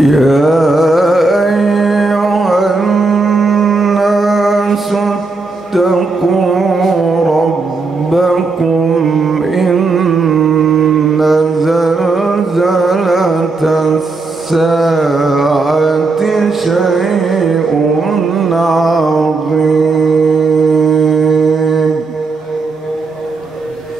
يا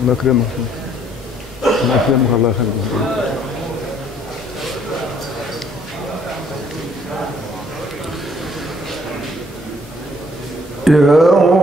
الله يكرمك الله يكرمك الله يخليك. يوم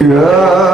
يا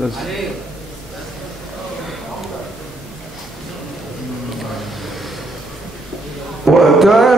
بس. وترى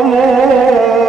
ربكم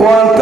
quanto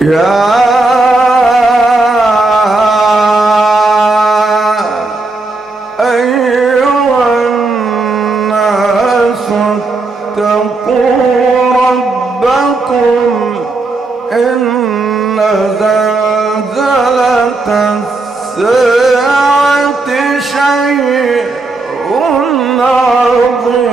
يا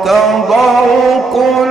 وتضع كل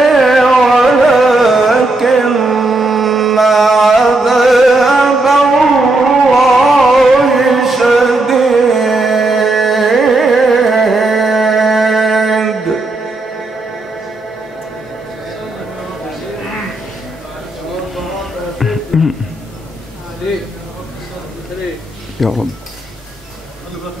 دلوقتي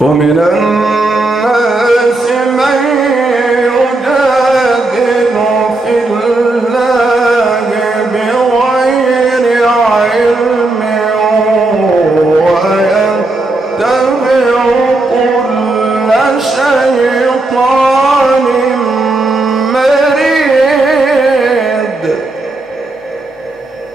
ومن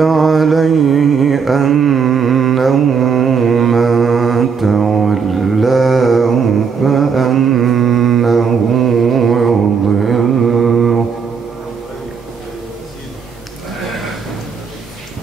عليه أنه من تولاه فأنه يضله.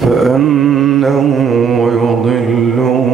فأنه يضله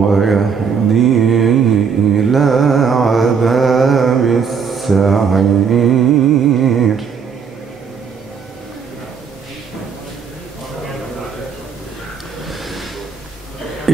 ويهديه إلى عذاب السعير.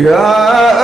yeah.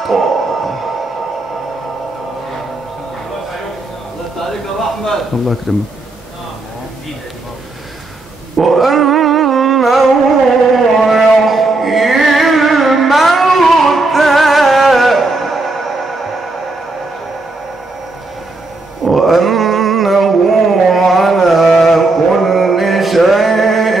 وأنه على كل شيء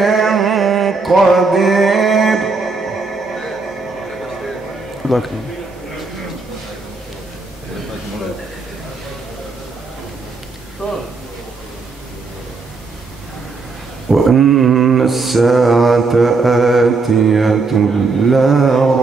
قدير. وأن الساعة آتية لا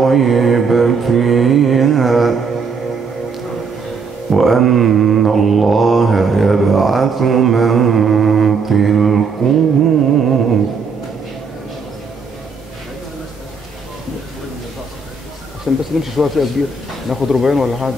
ريب فيها. وأن الله يبعث من في القبور. عشان بس نمشي شوية فيها كبير ناخد ربعين ولا حاجة.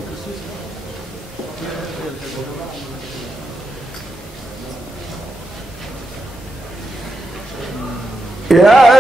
يا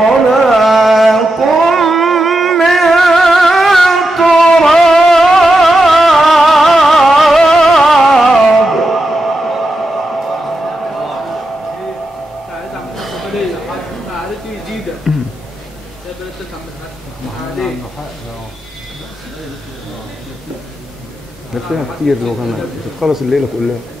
خلص الليلة كلها.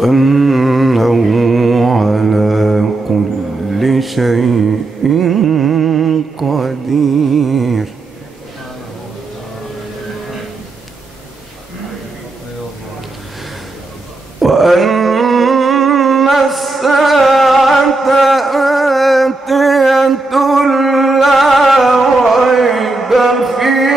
um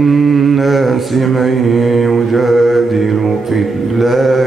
الناس من يجادل في الله.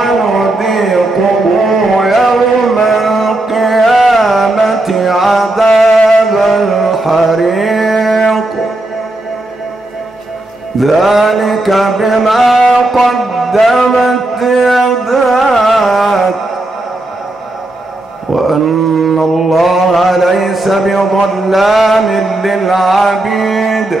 وأن الله ليس بظلام للعبيد.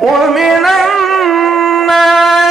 ومن الناس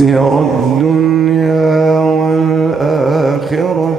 خسر الدنيا والآخرة.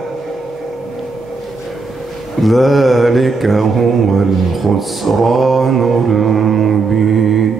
ذلك هو الخسران المبين.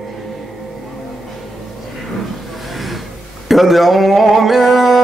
يدعو من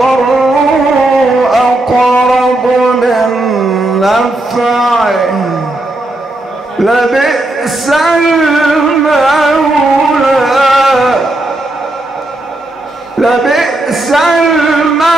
الضر أقرب للنفع لبئس المولى. لبئس المولى.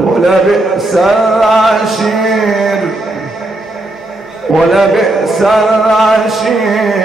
ولبئس العشير. ولبئس العشير.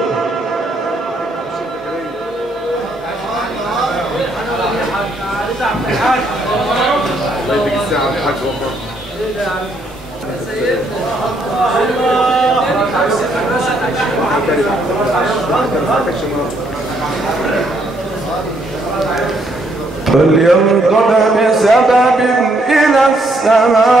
فلينظر بسبب إلى السماء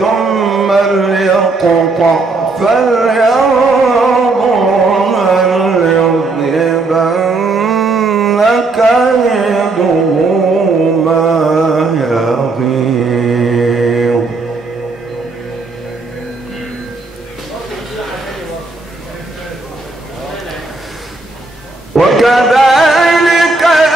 ثم ليقطع فلينظر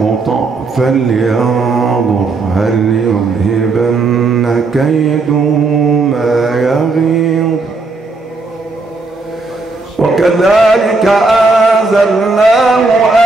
يقطع فلينظر هل يذهبن كيده ما يغيظ. وكذلك انزلناه الله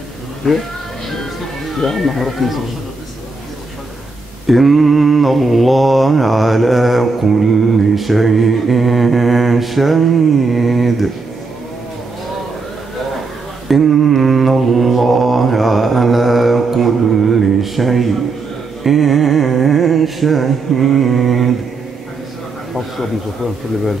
خلي بالك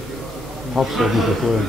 حفصة بنت اخوان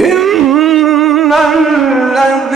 إن الذين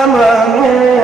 آمنوا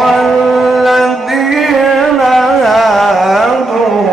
والذين هادوا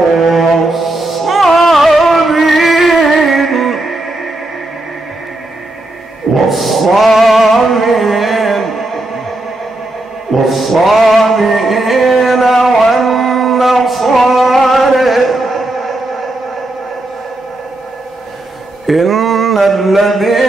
الذي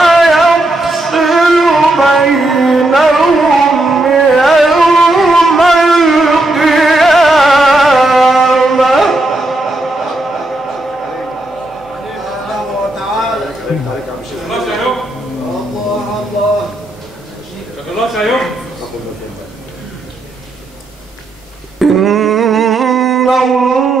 الله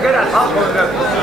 que era el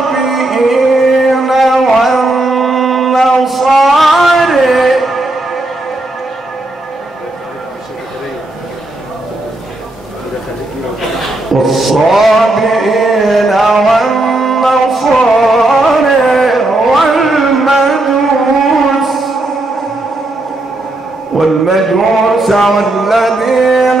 والمجوس والذين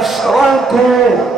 أشركوا.